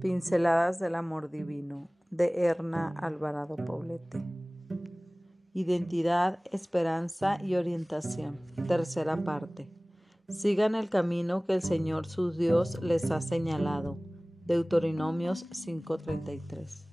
Pinceladas del Amor Divino de Erna Alvarado Poblete. Identidad, esperanza y orientación. Tercera parte. Sigan el camino que el Señor su Dios les ha señalado. Deuteronomios 5:33.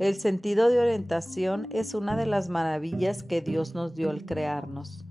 El sentido de orientación es una de las maravillas que Dios nos dio al crearnos.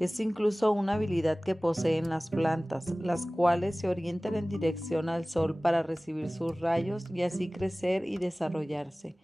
Es incluso una habilidad que poseen las plantas, las cuales se orientan en dirección al sol para recibir sus rayos y así crecer y desarrollarse.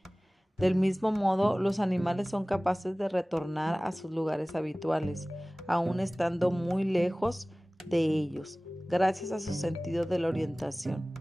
Del mismo modo, los animales son capaces de retornar a sus lugares habituales, aun estando muy lejos de ellos, gracias a su sentido de la orientación.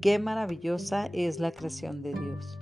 Qué maravillosa es la creación de Dios.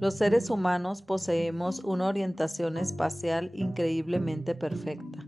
Los seres humanos poseemos una orientación espacial increíblemente perfecta,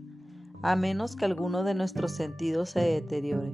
a menos que alguno de nuestros sentidos se deteriore.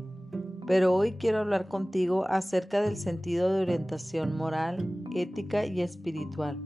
Pero hoy quiero hablar contigo acerca del sentido de orientación moral, ética y espiritual.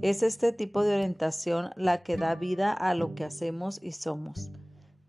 Es este tipo de orientación la que da vida a lo que hacemos y somos.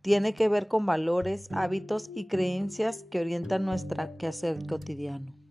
Tiene que ver con valores, hábitos y creencias que orientan nuestra quehacer cotidiano.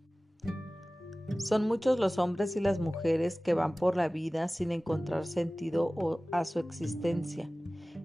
Son muchos los hombres y las mujeres que van por la vida sin encontrar sentido a su existencia.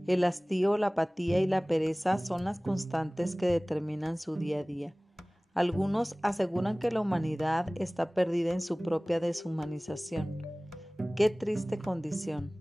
El hastío, la apatía y la pereza son las constantes que determinan su día a día. Algunos aseguran que la humanidad está perdida en su propia deshumanización. Qué triste condición.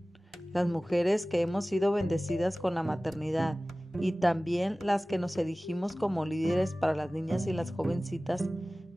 Las mujeres que hemos sido bendecidas con la maternidad y también las que nos elegimos como líderes para las niñas y las jovencitas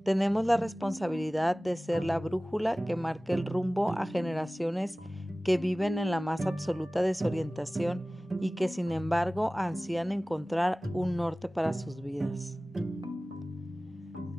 tenemos la responsabilidad de ser la brújula que marque el rumbo a generaciones que viven en la más absoluta desorientación y que sin embargo ansían encontrar un norte para sus vidas.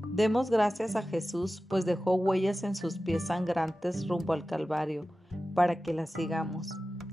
Demos gracias a Jesús, pues dejó huellas en sus pies sangrantes rumbo al Calvario, para que las sigamos.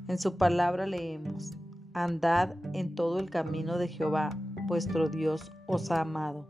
En su palabra leemos, Andad en todo el camino de Jehová, vuestro Dios os ha amado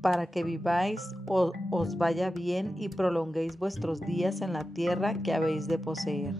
para que viváis o os vaya bien y prolonguéis vuestros días en la tierra que habéis de poseer.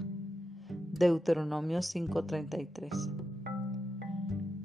Deuteronomio 5:33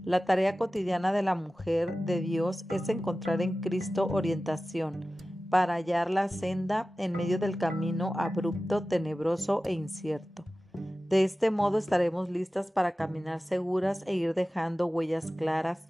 La tarea cotidiana de la mujer de Dios es encontrar en Cristo orientación para hallar la senda en medio del camino abrupto, tenebroso e incierto. De este modo estaremos listas para caminar seguras e ir dejando huellas claras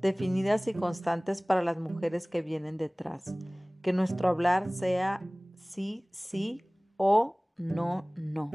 definidas y constantes para las mujeres que vienen detrás. Que nuestro hablar sea sí, sí o no, no.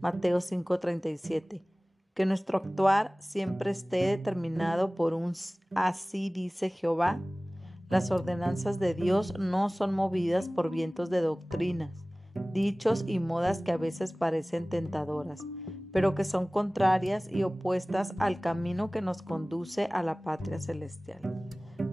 Mateo 5:37. Que nuestro actuar siempre esté determinado por un así dice Jehová. Las ordenanzas de Dios no son movidas por vientos de doctrinas, dichos y modas que a veces parecen tentadoras, pero que son contrarias y opuestas al camino que nos conduce a la patria celestial.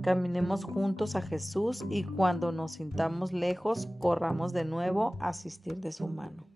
Caminemos juntos a Jesús y cuando nos sintamos lejos, corramos de nuevo a asistir de su mano.